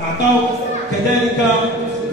أعطوا كذلك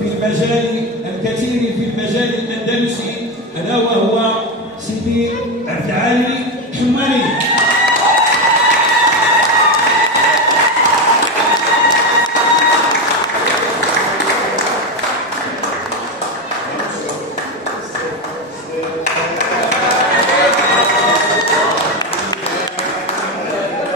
في المجال الكثير في المجال الأندلسي ألا وهو سيدي عبد العالي حماني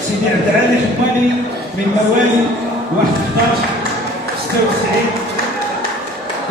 سيدي عبد العالي حماني من موالي 1 11 96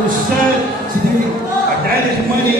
أستاذ سيدي عبد العالي حماني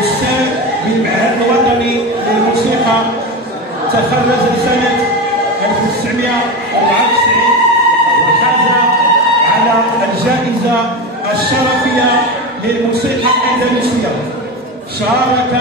أستاذ بالمعهد الوطني للموسيقى. تخرج سنه 1994 وحاز على الجائزة الشرفية للموسيقى الأندلسية. شارك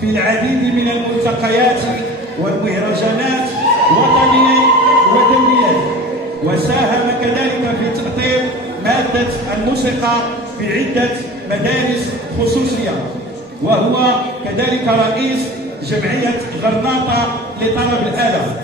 في العديد من الملتقيات والمهرجانات وطنيا. الموسيقى في عدة مدارس خصوصية وهو كذلك رئيس جمعية غرناطة لطلب الآلة.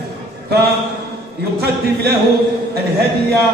فيقدم له الهدية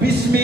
باسم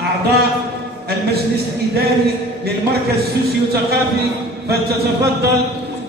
أعضاء المجلس الإداري للمركز السوسيو ثقافي فلتتفضل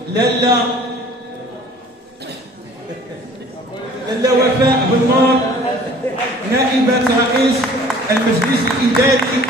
لالا لالا وفاء بالنور نائبة رئيس المجلس الإداري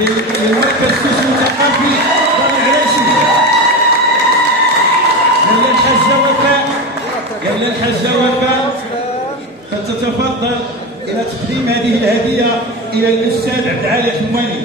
للمركز السوسيو ثقافي العراشي لالا الحاجة وفاء لالا الحاجة وفاء فلتتفضل إلى تقديم هذه الهدية إلى الأستاذ عبد العالي حماني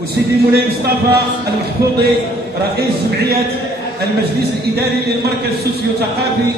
وسيدي مولاي مصطفى المحفوظي رئيس جمعية المجلس الإداري للمركز السوسيو ثقافي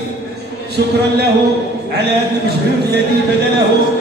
شكرا له على هذا المجهود الذي بذله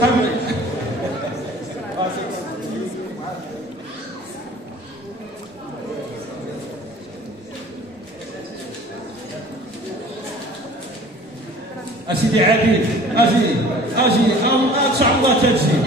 من قبل أسيدي عبيد أجي أو إن شاء الله تجي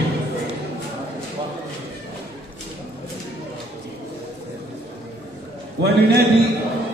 وننادي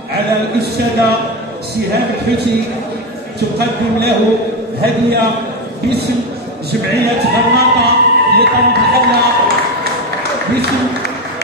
على الأستاذة سهام الحوتي تقدم له هدية باسم جمعية غرناطة لطلب الأولى باسم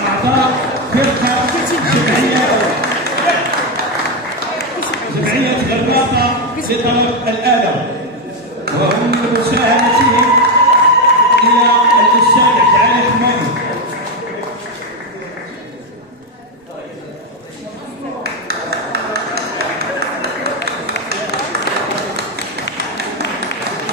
أعضاء فرقة جمعية جمعية غرناطة لطلب الآلة. وهم من مساهمتهم